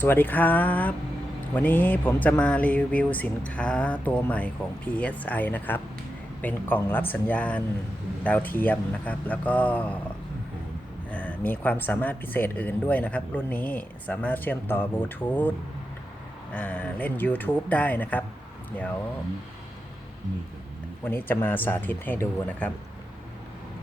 สวัสดีครับ วันนี้ผมจะมารีวิวสินค้าตัวใหม่ของ PSI นะครับ เป็นกล่องรับสัญญาณดาวเทียมนะครับ แล้วก็มีความสามารถพิเศษอื่นด้วยนะครับ รุ่นนี้สามารถเชื่อมต่อบลูทูธเล่น YouTube ได้นะครับ เดี๋ยว วันนี้จะมาสาธิตให้ดูนะครับ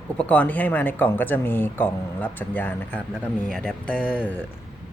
อุปกรณ์ที่ให้มาในกล่องก็จะมีกล่องรับสัญญาณนะครับ แล้วก็มีอะแดปเตอร์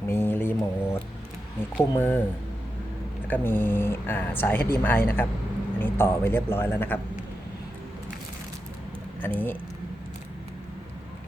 มีรีโมท มีคู่มือ แล้วก็มีาสาย HDMI นะครับ อันนี้ต่อไว้เรียบร้อยแล้วนะครับ อันนี้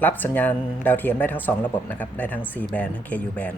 รับสัญญาณดาวเทียมได้ทั้ง 2 ระบบนะครับ ได้ทั้ง C band ทั้ง KU band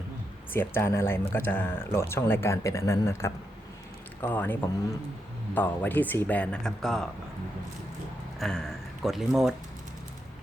เสียบจานอะไรมันก็จะโหลดช่องรายการเป็นอันนั้นนะครับ ก็อันนี้ผมต่อไว้ที่ C band นะครับก็กดรีโมท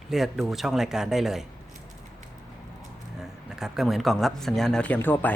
เลือกดูช่องรายการได้เลย นะครับก็เหมือนกล่องรับสัญญาณดาวเทียมทั่วไป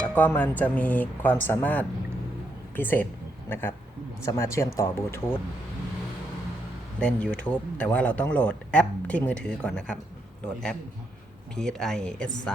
แล้วก็มันจะมีความสามารถพิเศษนะครับ สามารถเชื่อมต่อบลูทูธเล่น YouTube แต่ว่าเราต้องโหลดแอปที่มือถือก่อนนะครับ โหลดแอป PSI S3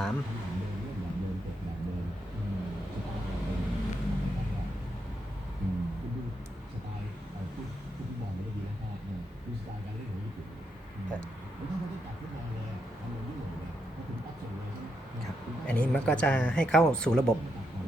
นี้มันก็จะให้เข้าสู่ระบบ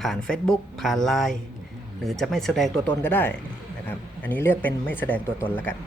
ผ่าน Facebook ผ่าน Line หรือจะไม่แสดงตัวตนก็ได้นะครับ อันนี้เลือกเป็นไม่แสดงตัวตนแล้วกัน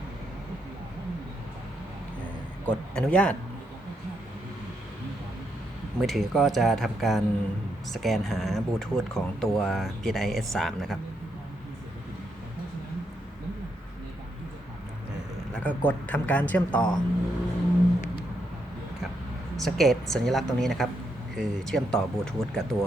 กดอนุญาต มือถือก็จะทำการสแกนหาบลูทูธของตัว PSI S3 นะครับ แล้วก็กดทำการเชื่อมต่อครับสังเกตสัญลักษณ์ตรงนี้นะครับ คือเชื่อมต่อบลูทูธกับตัว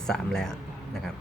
S3 แล้วนะครับ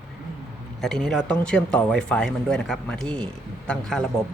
แต่ทีนี้เราต้องเชื่อมต่อ Wi-Fi ให้มันด้วยนะครับ มาที่ตั้งค่าระบบ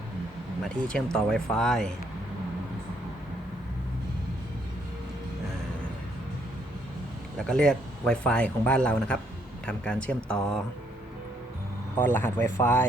มาที่เชื่อมต่อ Wi-Fi แล้วก็เลือก Wi-Fi ของบ้านเรานะครับทำการเชื่อมต่อป้อนรหัส Wi-Fi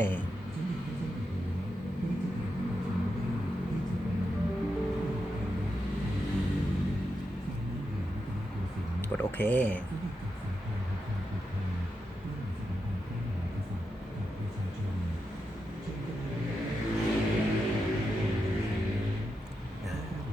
กดโอเค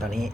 ตอนนี้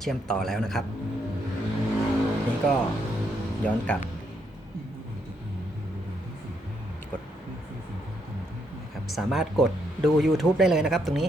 เชื่อมต่อแล้วนะครับ นี่ก็ย้อนกลับ กดครับสามารถกดดู YouTube ได้เลยนะครับตรงนี้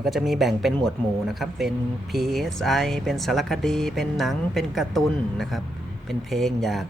มันก็จะมีแบ่งเป็นหมวดหมู่นะครับ เป็น PSI เป็นสารคดี เป็นหนัง เป็นการ์ตูนนะครับ เป็นเพลงอยาก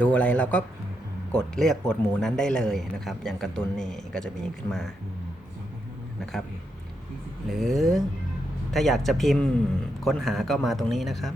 ดูอะไรเราก็กดเลือกหมวดหมู่นั้นได้เลยนะครับ อย่างการ์ตูนนี่ก็จะมีขึ้นมานะครับ หรือถ้าอยากจะพิมพ์ค้นหาก็มาตรงนี้นะครับ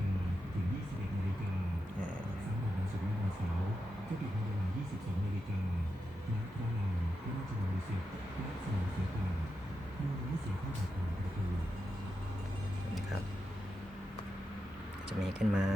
จะมีขึ้นมา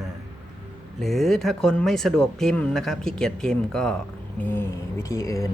หรือถ้าคนไม่สะดวกพิมพ์นะครับขี้เกียจพิมพ์ก็มีวิธีอื่น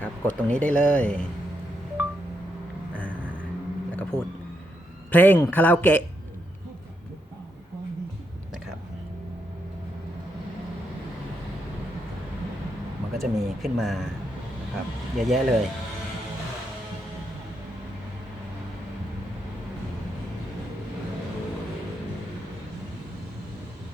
ครับกดตรงนี้ได้เลยแล้วก็พูด เพลงคาราโอเกะนะครับ มันก็จะมีขึ้นมานะครับเยอะแยะเลย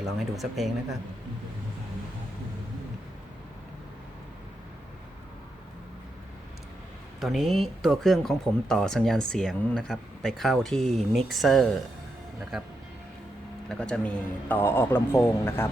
ดี๋ยวลองให้ดูสักเพลงนะครับตอนนี้ตัวเครื่องของผมต่อสัญญาณเสียงนะครับ ไปเข้าที่มิกเซอร์นะครับ แล้วก็จะมีต่อออกลำโพงนะครับ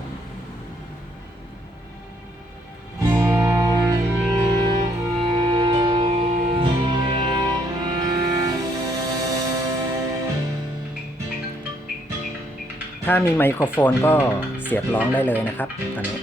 ถ้ามีไมโครโฟนก็เสียบร้องได้เลยนะครับ ตอนนี้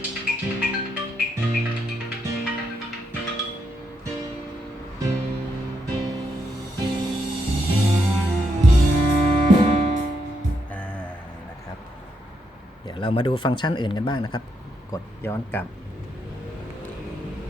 เดี๋ยวเรามาดูฟังก์ชันอื่นกันบ้างนะครับ กดย้อนกลับ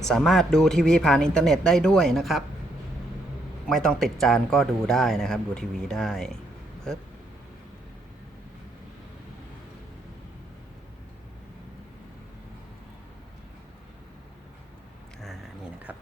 สามารถดูทีวีผ่านอินเทอร์เน็ตได้ด้วยนะครับ ไม่ต้องติดจานก็ดูได้นะครับ ดูทีวีได้ปึ๊บอ่า นี่นะครับ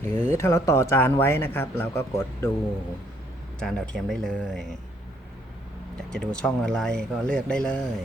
หรือถ้าเราต่อจานไว้นะครับ เราก็กดดูจานดาวเทียมได้เลย อยากจะดูช่องอะไรก็เลือกได้เลย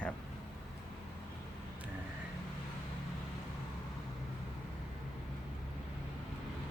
ครับ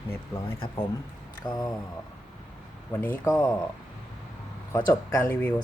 เรียบร้อยครับผม ก็วันนี้ก็ขอจบการรีวิว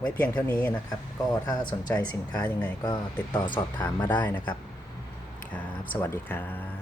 ไว้เพียงเท่านี้นะครับ ก็ถ้าสนใจสินค้ายังไงก็ติดต่อสอบถามมาได้นะครับ ครับ สวัสดีครับ